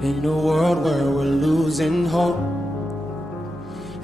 In a world where we're losing hope,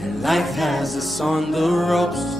and life has us on the ropes.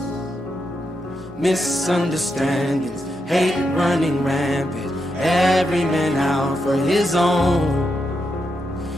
Misunderstandings, hate running rampant, every man out for his own.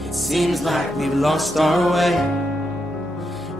It seems like we've lost our way,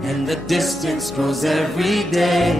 and the distance grows every day.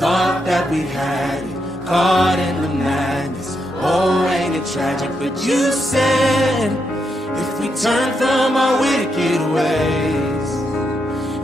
Thought that we had it, caught in the madness. Oh, ain't it tragic? But you said if we turn from our wicked ways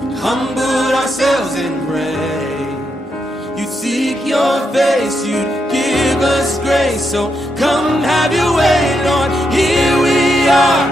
and humble ourselves and pray, you'd seek your face, you'd give us grace. So come have your way, Lord. Here we are,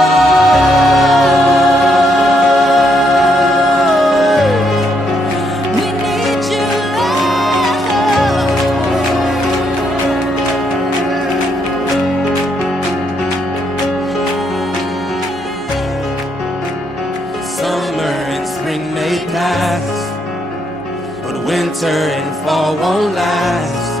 winter and fall won't last.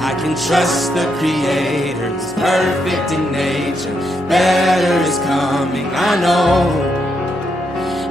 I can trust the Creator's perfect in nature. Better is coming, I know.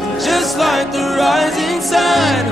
And Just like the rising sun,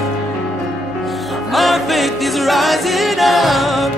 our faith is rising up.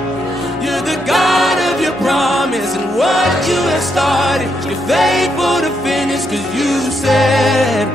You're the God of your promise and what you have started. You're faithful to finish, cause you said,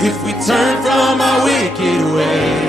if we turn from our wicked ways,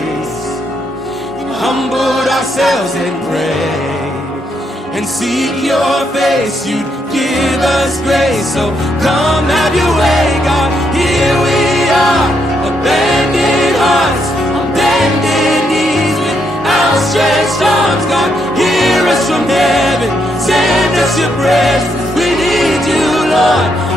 ourselves and pray, and seek your face, you'd give us grace. So come have your way, God. Here we are, abandoned hearts, on bended knees with outstretched arms. God, hear us from heaven, send us your presence.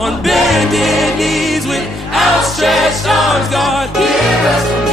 On bended knees with outstretched arms. God, hear us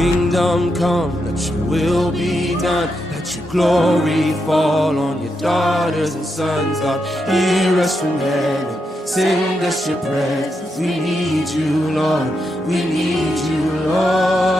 kingdom come. Let your will be done. Let your glory fall on your daughters and sons. God, hear us from heaven. Send us your presence. We need you, Lord. We need you, Lord.